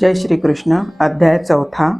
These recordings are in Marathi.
जय श्रीकृष्ण अध्याय चौथा.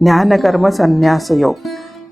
ज्ञानकर्म संन्यास योग.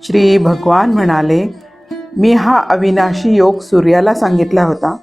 श्री भगवान म्हणाले मी हा अविनाशी योग सूर्याला सांगितला होता.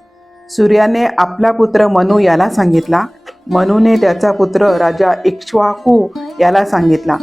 सूर्याने आपला पुत्र मनू याला सांगितला. मनूने त्याचा पुत्र राजा इक्ष्वाकू याला सांगितला.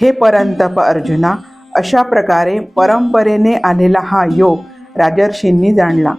हे परंतप अर्जुना अशा प्रकारे परंपरेने आलेला हा योग राजर्षींनी जाणला.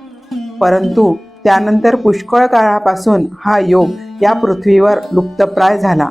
परंतु त्यानंतर पुष्कळ काळापासून हा योग या पृथ्वीवर लुप्तप्राय झाला.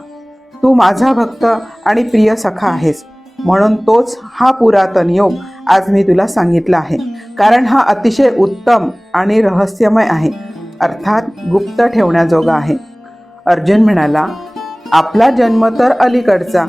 तू माझा भक्त आणि प्रिय सखा आहेस. म्हणून तोच हा पुरातन योग आज मी तुला सांगितला आहे. कारण हा अतिशय उत्तम आणि रहस्यमय आहे. अर्थात गुप्त ठेवण्याजोगा आहे. अर्जुन म्हणाला आपला जन्म तर अलीकडचा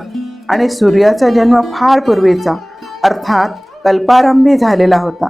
आणि सूर्याचा जन्म फार पूर्वीचा. अर्थात कल्पारंभी झालेला होता.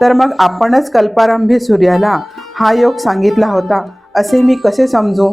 तर मग आपणच कल्पारंभी सूर्याला हा योग सांगितला होता असे मी कसे समजू?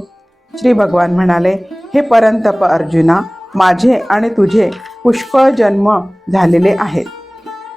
श्री भगवान म्हणाले हे परंतप अर्जुना माझे आणि तुझे पुष्कळ जन्म झालेले आहेत.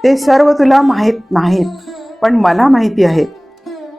ते सर्व तुला माहीत नाहीत पण मला माहिती आहे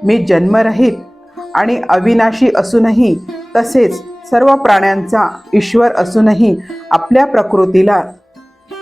मी जन्मरहित आणि अविनाशी असूनही तसेच सर्व प्राण्यांचा ईश्वर असूनही आपल्या प्रकृतीला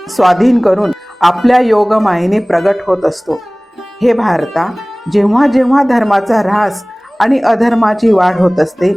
स्वाधीन करून आपल्या योगमायेने प्रगट होत असतो. हे भारता जेव्हा जेव्हा धर्माचा ऱ्हास आणि अधर्माची वाढ होत असते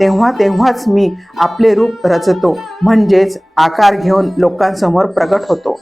तेव्हा तेव्हाच मी आपले रूप रचतो म्हणजेच आकार घेऊन लोकांसमोर प्रगट होतो.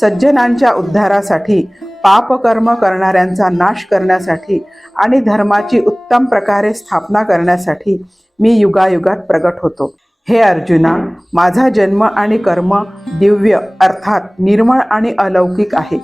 सज्जनांच्या उद्धारासाठी पापकर्म करणाऱ्यांचा नाश करण्यासाठी आणि धर्माची उत्तम प्रकारे स्थापना करण्यासाठी मी युगायुगात प्रगट होतो. हे अर्जुना माझा जन्म आणि कर्म दिव्य अर्थात निर्मळ आणि अलौकिक आहे.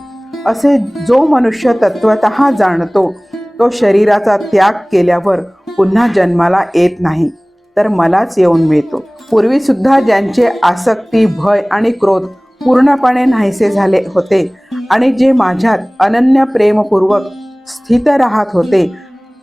असे जो मनुष्य तत्वत जाणतो तो शरीराचा त्याग केल्यावर पुन्हा जन्माला येत नाही तर मलाच येऊन मिळतो. पूर्वीसुद्धा ज्यांचे आसक्ती भय आणि क्रोध पूर्णपणे नाहीसे झाले होते आणि जे माझ्यात अनन्य प्रेमपूर्वक स्थित राहत होते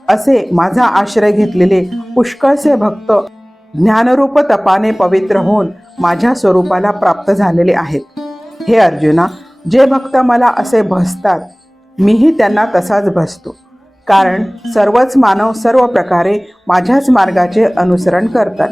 असे माझा आश्रय घेतलेले पुष्कळसे भक्त ज्ञानरूप तपाने पवित्र होऊन माझ्या स्वरूपाला प्राप्त झालेले आहेत. हे अर्जुना जे भक्त मला असे भसतात मीही त्यांना तसाच भसतो कारण सर्वच मानव सर्व प्रकारे माझ्याच मार्गाचे अनुसरण करतात.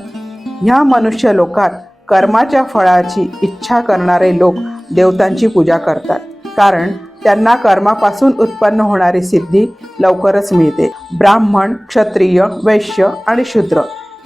ह्या मनुष्य लोकात कर्माच्या फळाची इच्छा करणारे लोक देवतांची पूजा करतात. कारण त्यांना कर्मापासून उत्पन्न होणारी सिद्धी लवकरच मिळते. ब्राह्मण क्षत्रिय वैश्य आणि शूद्र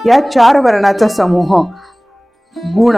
या चार वर्णाचा समूह गुण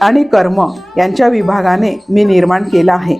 आणि कर्म यांच्या विभागाने मी निर्माण केला आहे.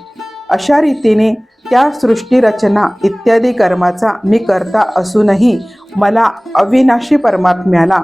अशा रीतीने त्या सृष्टीरचना इत्यादी कर्माचा मी करता असूनही मला अविनाशी परमात्म्याला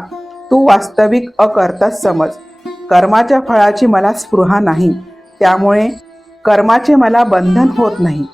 तू वास्तविक अकर्ताच समज. कर्माच्या फळाची मला स्पृहा नाही त्यामुळे कर्माचे मला बंधन होत नाही.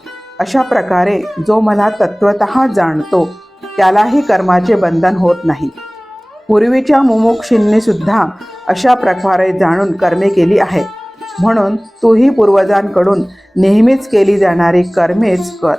अशा प्रकारे जो मला तत्वत जाणतो त्यालाही कर्माचे बंधन होत नाही. पूर्वीच्या मुमुक्षींनी सुद्धा अशा प्रकारे जाणून कर्मे केली आहेत. म्हणून तूही पूर्वजांकडून नेहमीच केली जाणारी कर्मेच कर.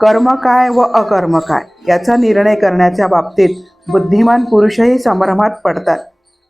कर्म काय व अकर्म काय याचा निर्णय करण्याच्या बाबतीत बुद्धिमान पुरुषही संभ्रमात पडतात.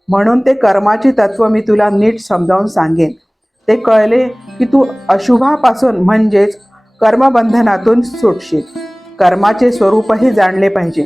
म्हणून ते कर्माची तत्व मी तुला नीट समजावून सांगेन. ते कळले की तू अशुभापासून म्हणजेच कर्मबंधनातून सुटशील कर्माचे स्वरूपही जाणले पाहिजे.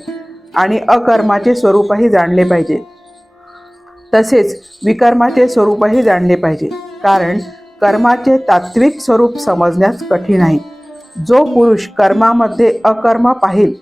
आणि अकर्माचे स्वरूपही जाणले पाहिजे. तसेच विकर्माचे स्वरूपही जाणले पाहिजे. कारण कर्माचे तात्विक स्वरूप समजण्यास कठीण आहे. जो पुरुष कर्मामध्ये अकर्म पाहिल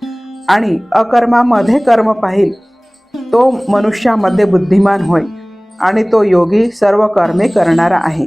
आणि अकर्मामध्ये कर्म पाहिल तो मनुष्यामध्ये बुद्धिमान होय आणि तो योगी सर्व कर्मे करणारा आहे.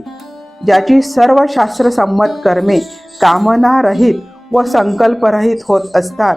ज्याची सर्व शास्त्रसंमत कर्मे कामनारहित व संकल्परहित होत असतात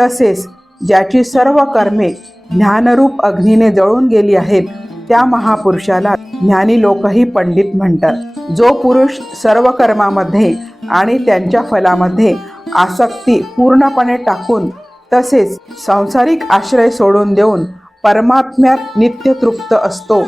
तसेच ज्याची सर्व कर्मे ज्ञानरूप अग्नीने जळून गेली आहेत त्या महापुरुषाला ज्ञानी लोकही पंडित म्हणतात. जो पुरुष सर्व कर्मामध्ये आणि त्यांच्या फलामध्ये आसक्ती पूर्णपणे टाकून तसेच सांसारिक आश्रय सोडून देऊन परमात्म्यात नित्य तृप्त असतो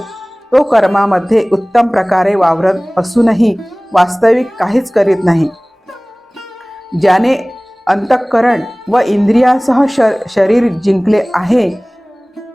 तो कर्मामध्ये उत्तम प्रकारे वावरत असूनही वास्तविक काहीच करीत नाही. ज्याने अंतःकरण व इंद्रियासह श शरीर जिंकले आहे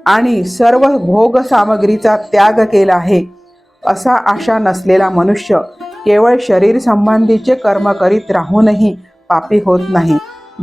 आणि सर्व भोग सामग्रीचा त्याग केला आहे असा आशा नसलेला मनुष्य केवळ शरीर संबंधीचे कर्म करीत राहूनही पापी होत नाही.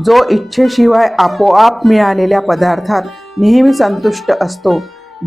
जो इच्छेशिवाय आपोआप मिळालेल्या पदार्थात नेहमी संतुष्ट असतो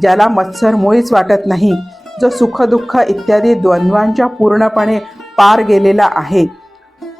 ज्याला मत्सर मुळीच वाटत नाही जो सुखदुःख इत्यादी द्वंद्वांच्या पूर्णपणे पार गेलेला आहे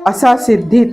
असा सिद्धीत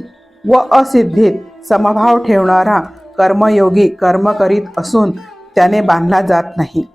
व असिद्धीत समभाव ठेवणारा कर्मयोगी कर्म करीत असून त्याने बांधला जात नाही.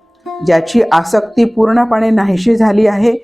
ज्याची आसक्ती पूर्णपणे नाहीशी झाली आहे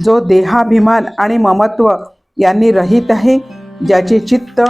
जो देहाभिमान आणि ममत्व यांनी रहित आहे ज्याचे चित्त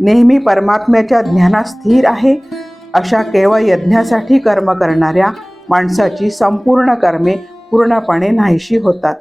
नेहमी परमात्म्याच्या ज्ञानात स्थिर आहे अशा केवळ यज्ञासाठी कर्म करणाऱ्या माणसाची संपूर्ण कर्मे पूर्णपणे नाहीशी होतात.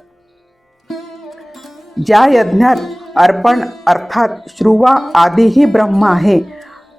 ज्या यज्ञात अर्पण अर्थात श्रुवा आदीही ब्रह्म आहे.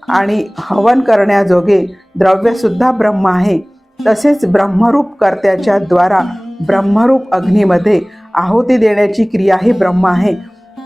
आणि हवन करण्याजोगे द्रव्यसुद्धा ब्रह्म आहे. तसेच ब्रह्मरूप कर्त्याच्या द्वारा ब्रह्मरूप अग्नीमध्ये आहुती देण्याची क्रियाही ब्रह्म आहे.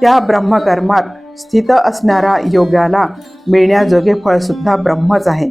त्या ब्रह्मकर्मात स्थित असणाऱ्या योगाला मिळण्याजोगे फळसुद्धा ब्रह्मच आहे.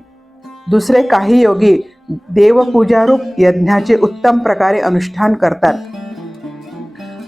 दुसरे काही योगी देवपूजारूप यज्ञाचे उत्तम प्रकारे अनुष्ठान करतात.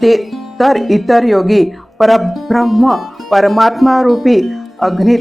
ते तर इतर योगी परब्रह्म परमात्मा रूपी अग्नीत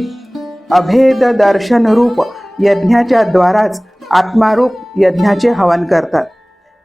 अभेद दर्शन रूप यज्ञाच्या द्वाराच आत्मारूप यज्ञाचे हवन करतात.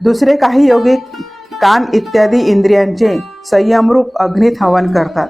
दुसरे काही योगी कान इत्यादी इंद्रियांचे संयमरूप अग्नीत हवन करतात.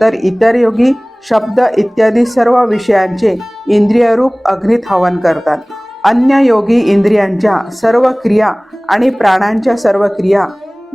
तर इतर योगी शब्द इत्यादी सर्व विषयांचे इंद्रियरूप अग्नीत हवन करतात. अन्य योगी इंद्रियांच्या सर्व क्रिया आणि प्राणांच्या सर्व क्रिया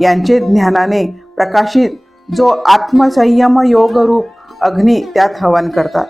यांचे ज्ञानाने प्रकाशित जो आत्मसंयम योगरूप अग्नी त्यात हवन करतात.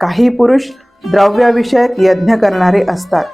काही पुरुष द्रव्यविषयक यज्ञ करणारे असतात.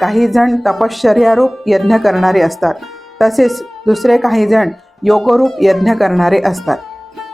काही जण तपश्चर्यारूप यज्ञ करणारे असतात. तसेच दुसरे काही जण योगरूप यज्ञ करणारे असतात.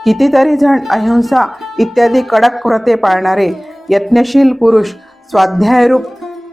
कितीतरी जण अहिंसा इत्यादी कडक व्रते पाळणारे यत्नशील पुरुष स्वाध्यायरूप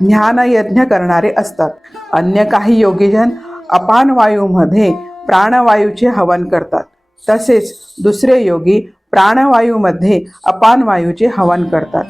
ज्ञानयज्ञ करणारे असतात. अन्य काही योगीजन अपान वायूमध्ये प्राणवायूचे हवन करतात. तसेच दुसरे योगी प्राणवायूमध्ये अपान वायूचे हवन करतात.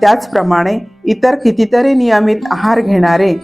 त्याचप्रमाणे इतर कितीतरी नियमित आहार घेणारे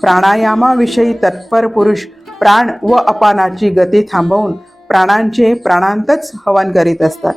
प्राणायामाविषयी तत्पर पुरुष प्राण व अपानाची गती थांबवून प्राणांचे प्राणांतच हवन करीत असतात.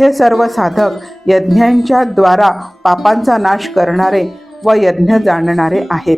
हे सर्व साधक यज्ञांच्या द्वारा पापांचा नाश करणारे व यज्ञ जाणणारे आहेत.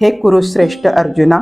हे कुरुश्रेष्ठ अर्जुना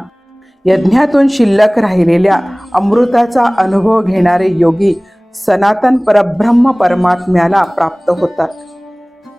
यज्ञातून शिल्लक राहिलेल्या अमृताचा अनुभव घेणारे योगी सनातन परब्रह्म परमात्म्याला प्राप्त होतात.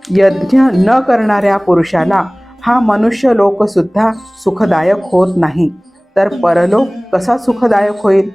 यज्ञ न करणाऱ्या पुरुषाला हा मनुष्य लोकसुद्धा सुखदायक होत नाही. तर परलोक कसा सुखदायक होईल?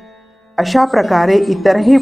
अशा प्रकारे इतरही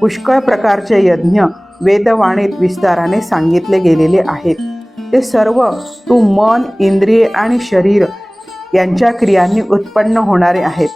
पुष्कळ प्रकारचे यज्ञ वेदवाणीत विस्ताराने सांगितले गेलेले आहेत. ते सर्व तू मन इंद्रिये आणि शरीर यांच्या क्रियांनी उत्पन्न होणारे आहेत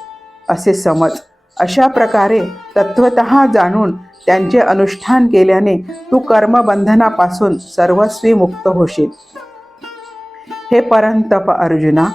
असे समज. अशा प्रकारे तत्वत जाणून त्यांचे अनुष्ठान केल्याने तू कर्मबंधनापासून सर्वस्वी मुक्त होशील. हे परंतप अर्जुना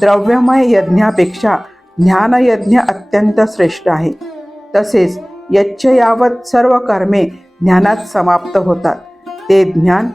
द्रव्यमय यज्ञापेक्षा ज्ञानयज्ञ अत्यंत श्रेष्ठ आहे. तसेच यच्च यावत सर्व कर्मे ज्ञानात समाप्त होतात. ते ज्ञान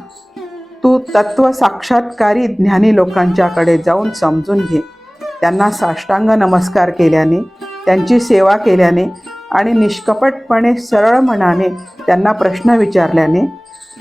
तू तत्व साक्षात्कारी ज्ञानी लोकांच्याकडे जाऊन समजून घे. त्यांना साष्टांग नमस्कार केल्याने त्यांची सेवा केल्याने आणि निष्कपटपणे सरळ मनाने त्यांना प्रश्न विचारल्याने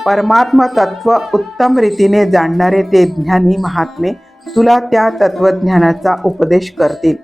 परमात्म तत्व उत्तम रीतीने जाणणारे ते ज्ञानी महात्मे तुला त्या तत्वज्ञानाचा उपदेश करतील.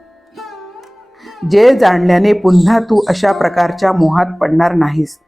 जे जाणल्याने पुन्हा तू अशा प्रकारच्या मोहात पडणार नाहीस.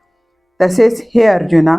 तसेच हे अर्जुना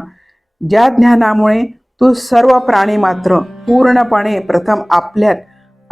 ज्या ज्ञानामुळे तू सर्व प्राणी मात्र पूर्णपणे प्रथम आपल्यात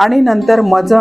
आणि नंतर मज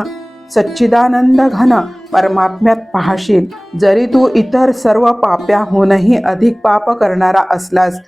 सच्चिदानंद घन परमात्म्यात पाहशील. जरी तू इतर सर्व पाप्याहूनही अधिक पाप करणारा असलास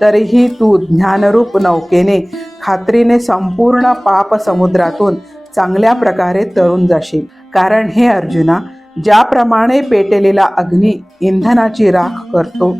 तरीही तू ज्ञानरूप नौकेने खात्रीने संपूर्ण पाप समुद्रातून चांगल्या प्रकारे तरून जाशील. कारण हे अर्जुना ज्याप्रमाणे पेटलेला अग्नी इंधनाची राख करतो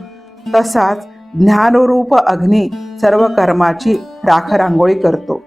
तसाच ज्ञानरूप अग्नी सर्व कर्माची राख रांगोळी करतो.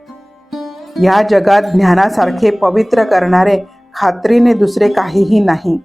या जगात ज्ञानासारखे पवित्र करणारे खात्रीने दुसरे काहीही नाही.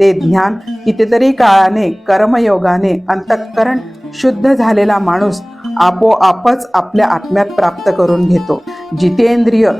ते ज्ञान कितीतरी काळाने कर्मयोगाने अंतःकरण शुद्ध झालेला माणूस आपोआपच आपल्या आत्म्यात प्राप्त करून घेतो. जितेंद्रिय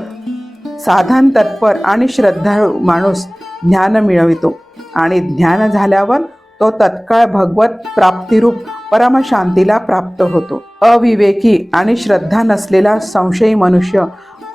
साधन तत्पर आणि श्रद्धाळू माणूस ज्ञान मिळवितो आणि ज्ञान झाल्यावर तो तत्काळ भगवत प्राप्तिरूप परमशांतीला प्राप्त होतो. अविवेकी आणि श्रद्धा नसलेला संशयी मनुष्य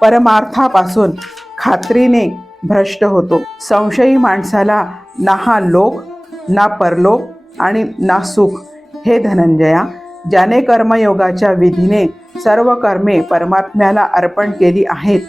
परमार्थापासून खात्रीने भ्रष्ट होतो. संशयी माणसाला ना हा लोक ना परलोक आणि ना सुख हे धनंजया ज्याने कर्मयोगाच्या विधीने सर्व कर्मे परमात्म्याला अर्पण केली आहेत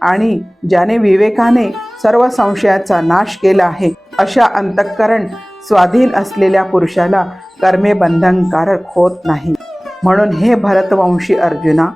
आणि ज्याने विवेकाने सर्व संशयाचा नाश केला आहे अशा अंतःकरण स्वाधीन असलेल्या पुरुषाला कर्मे बंधनकारक होत नाही. म्हणून हे भरतवंशी अर्जुना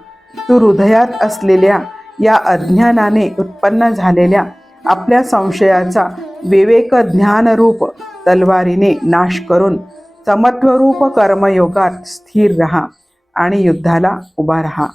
तू हृदयात असलेल्या या अज्ञानाने उत्पन्न झालेल्या आपल्या संशयाचा विवेक ज्ञानरूप तलवारीने नाश करून समत्वरूप कर्मयोगात स्थिर रहा आणि युद्धाला उभा रहा.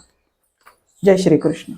जय श्रीकृष्ण.